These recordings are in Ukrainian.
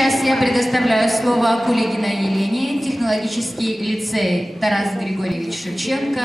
сейчас я предоставляю слово Кулигиной Елене, технологический лицей Тарас Григорьевич Шевченко,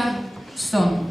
СОН.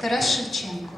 Тарас Шевченко.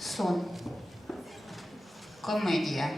Сон. Комедія.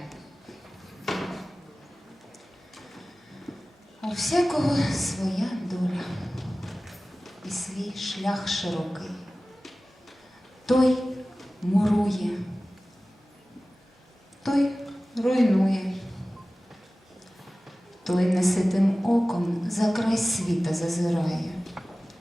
У всякого своя доля і свій шлях широкий. Той мурує, той руйнує, той неситим оком за край світа зазирає.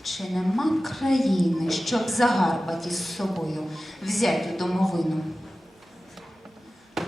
Чи нема країни, щоб загарбати з собою взяти домовину?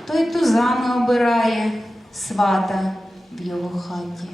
Той тузами обирає свата в його хаті,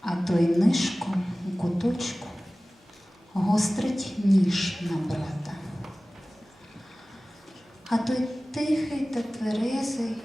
а той нишком у куточку гострить ніж на брата. А той тихий та тверезий,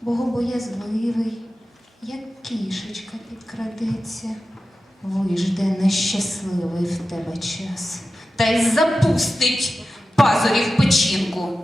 богобоязливий, як кішечка підкрадеться, вижде нещасливий в тебе час, та й запустить пазурі в печінку.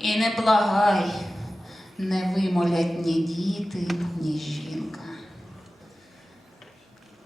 І не благай, не вимолять ні діти, ні жінка.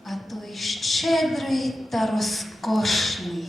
А той щедрий та розкошний,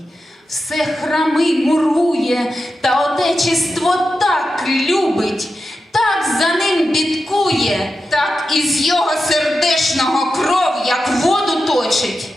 все храми мурує, та отечество так любить, так за ним бідкує, так із його сердешного кров, як воду точить.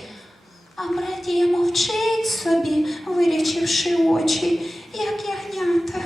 А братія мовчить собі, вирячивши очі, як ягнята.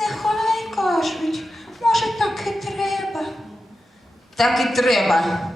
Нехай кажуть, може, так і треба. Так і треба,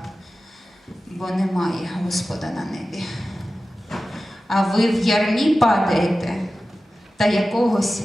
бо немає Господа на небі. А ви в ярмі падаєте та якогось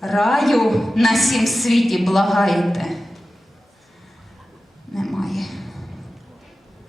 раю на сім світі благаєте. Немає,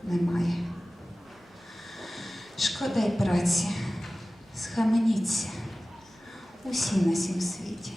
немає. Шкода й праці, схаменіться усі на сім світі,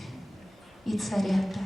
і царята,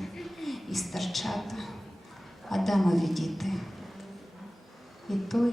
і старчата, Адамові діти, і той,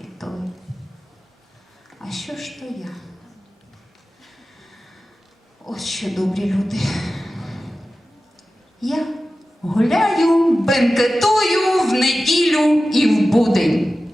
і той. А що ж то я? Ось що добрі люди. Я гуляю, бенкетую в неділю і в будень.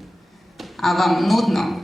А вам нудно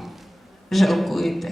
жалкуєте.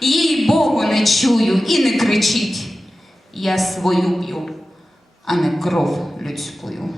Їй Богу не чую і не кричіть. Я свою б'ю, а не кров людською.